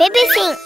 ベベフィン。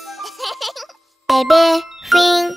ベベフィン。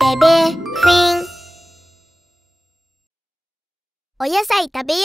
ベベフィン。お野菜食べよ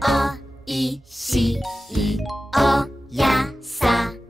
おいしい。お野菜。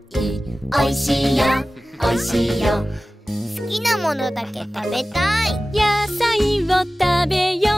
おいしいよ。おいしいよ。好きなものだけ食べたい。野菜を食べよう。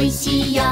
おいしいよ。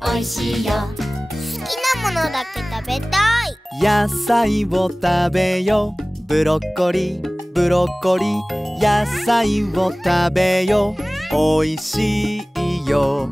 おいしいよ。好きなものだけ食べたい。野菜を食べよう。ブロッコリー。ブロッコリー。野菜を食べよう。おいしいよ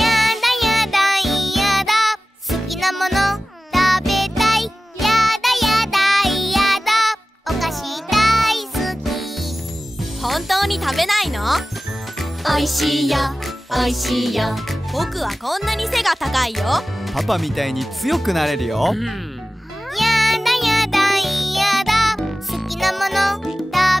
たいに強くなれるよ。やだやだいやだ。好きなもの食べた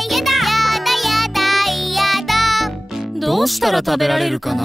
いやだ。やだやだいやだ。どうしたら食べられるかな？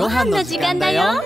ご飯の時間だよ。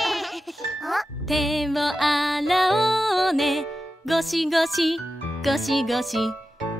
手を洗おうね。ゴシゴシゴシゴシ。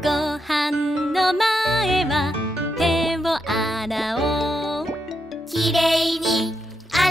ご飯の前は手を洗おう。きれいに洗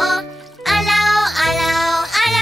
おう。洗おう洗おう洗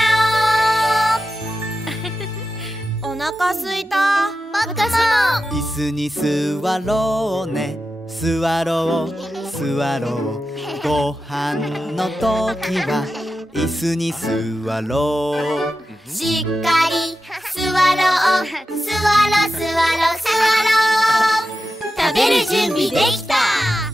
おう。お腹すいた。私も。椅子に座ろうね。座ろう座ろう。ご飯の時は椅子に座ろう。しっかり座ろう。座ろう座ろう座ろう。食べる準備できた。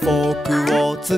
フォークを使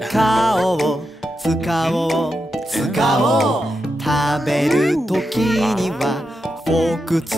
おう。使おう。使おう。食べる時にはフォーク使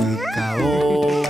おう。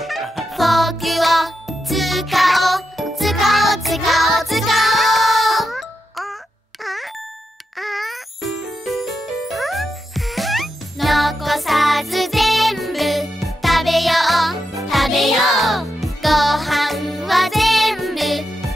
フォークを使おう使おう使おう使おう残さず全部食べよう食べようご飯は全部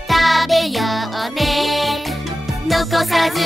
食べようね残さず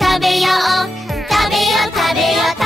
食べよう食べよう食べよう食べよう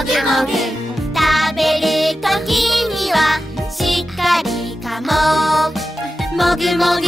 もぐもぐ食べるときにはしっかりかももぐもぐ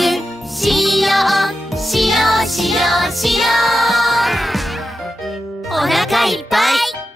しようしようしようしよう。お腹いっぱい。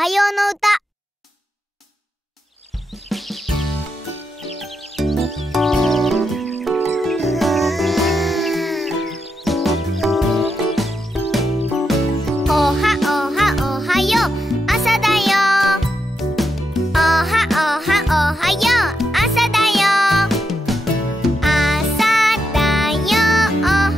おはようのう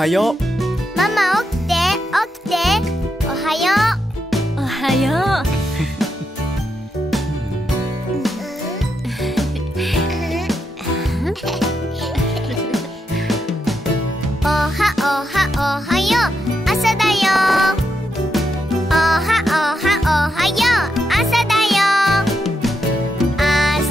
はよう。ママ起きて起きて。おはよう。おはよう。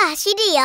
が走るよ。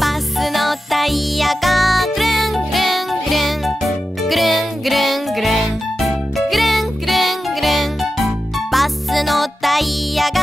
バスのタイヤがぐるんぐるんぐるんぐるんぐるんぐるんぐるんぐるんバスのタイヤが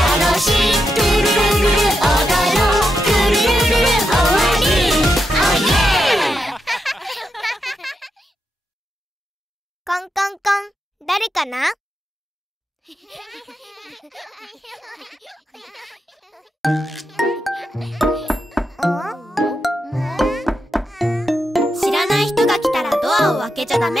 知らない人が来たらドアを開けちゃダメ。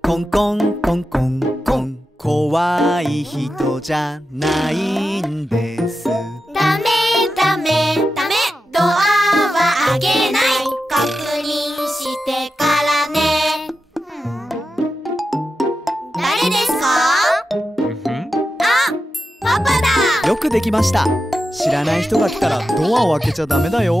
ちゃダメだよ。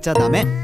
ちゃダメ。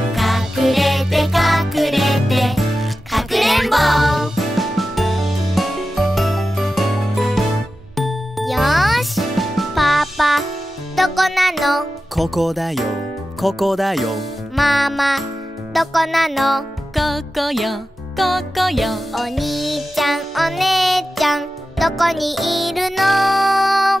どこなの？ここよここよ。お兄ちゃんお姉ちゃんどこにいるの？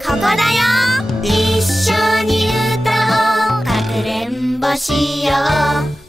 ここだよ。一緒に歌おう。かくれんぼしよう。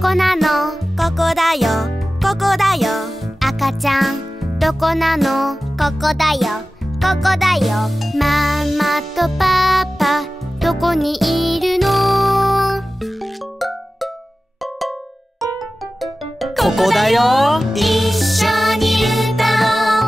こなの？ここだよ。ここだよ。赤ちゃんどこなの？ここだよ。ここだよ。ママとパパどこにいるの？ここだよ。一緒に歌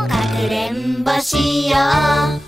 おう。かくれんぼしよう。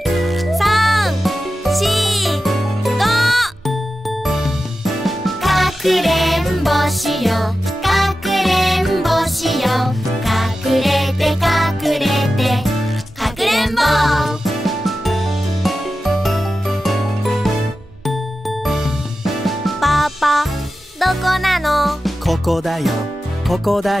だ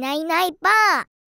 ないいないばあ。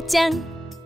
赤ちゃん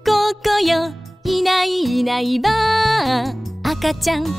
ここよいないいないば。あ赤ちゃんこ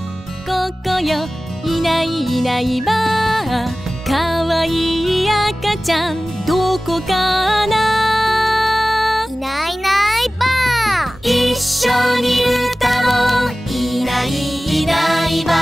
こよいないいないば。あかわいい赤ちゃんどこかな。いないいないば。あ一緒に歌おういないいないば。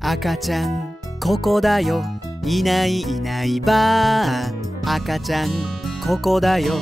あ 赤ちゃんここだよいないいないばあ赤ちゃんここだよ。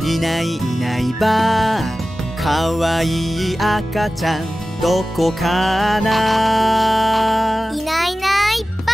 いないいないばあかわいい赤ちゃんどこかな？いないいないば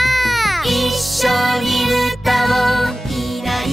あ一緒に歌おういない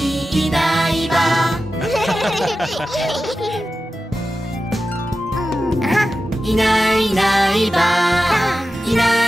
いないばあ いないいないばあ。いない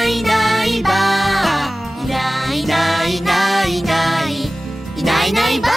いないば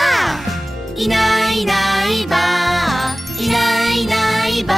いないいないばいないいないば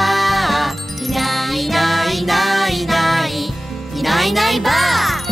いないいないいないいないいないいないばあ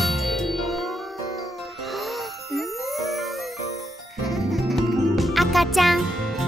赤ちゃん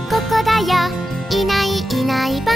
ここだよいないいないば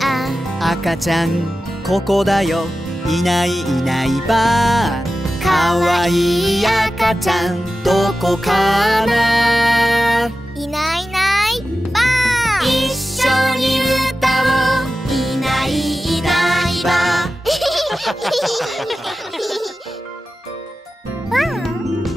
あ赤ちゃんここだよ。いないいないばあかわいい赤ちゃんどこかな？いないいないばあ。一緒に歌おう。いないいないばあ。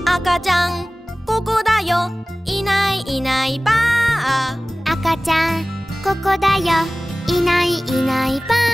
赤ちゃんここだよ。いないいないばあ。赤ちゃんここだよ。いないいないばあ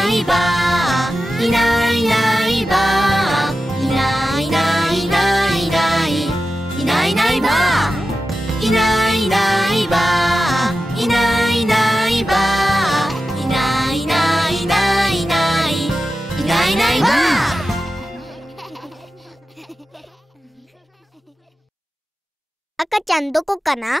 かな？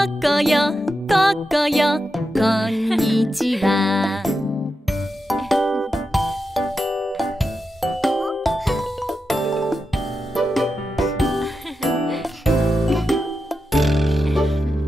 ここよここよこんにちは。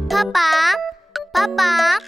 パパパパ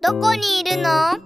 どこにいるの？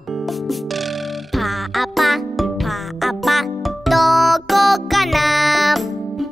パパパパどこかな？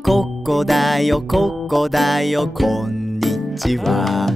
ここだよここだよこんにちは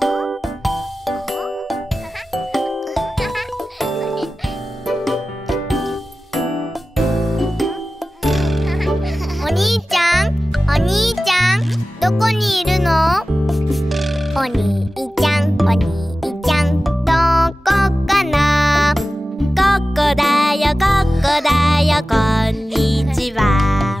こんにちは。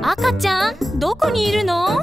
赤ちゃんどこにいるの？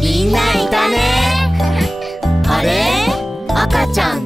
みんないたね。あれ？赤ちゃん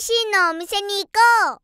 ABC のお店に行こう。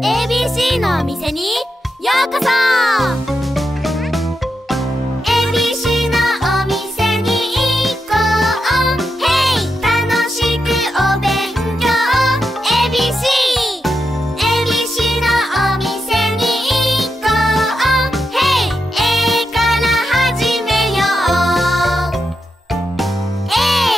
ABC のお店にようこそ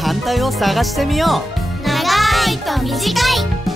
反対を探してみよう。長いと短い。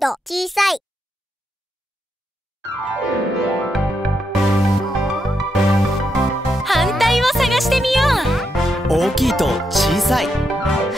と小さい。反対を探してみよ大きいと小さい。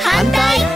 反対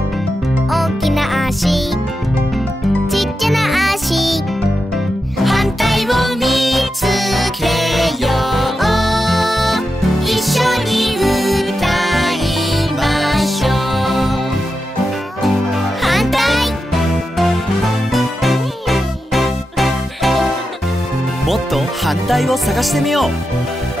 反対を探してみよう。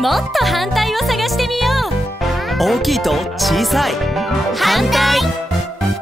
もっと反対を探してみよう。大きいと小さい。反対。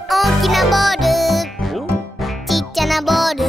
大きなボール。ちっちゃなボール。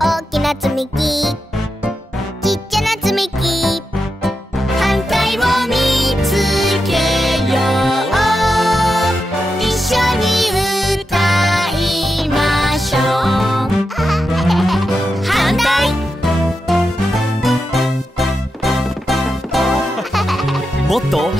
大きな積み木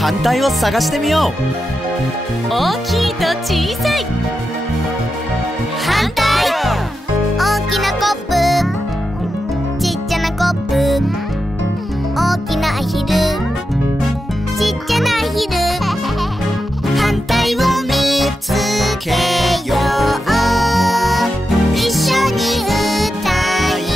反対を探してみよう。大きいと小さい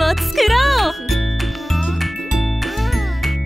を作ろう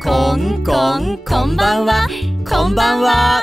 こんこんこんばんは。こんばんは。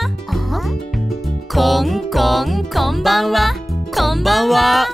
こんこんこんばんは。こんばんは。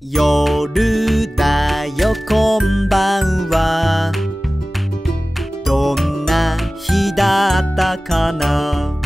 夜だよこんばんは。どんな日だったかな。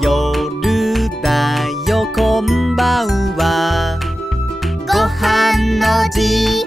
夜だよこんばんは。ご飯の時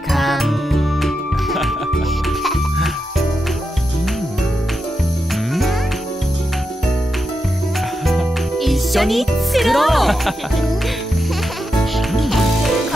一緒に作ろう。こ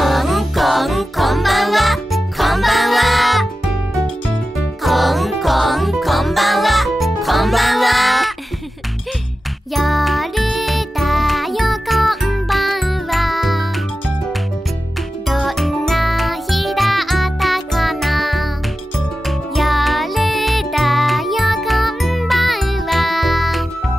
んこんこんばんはこんばんはこんこんこんばんは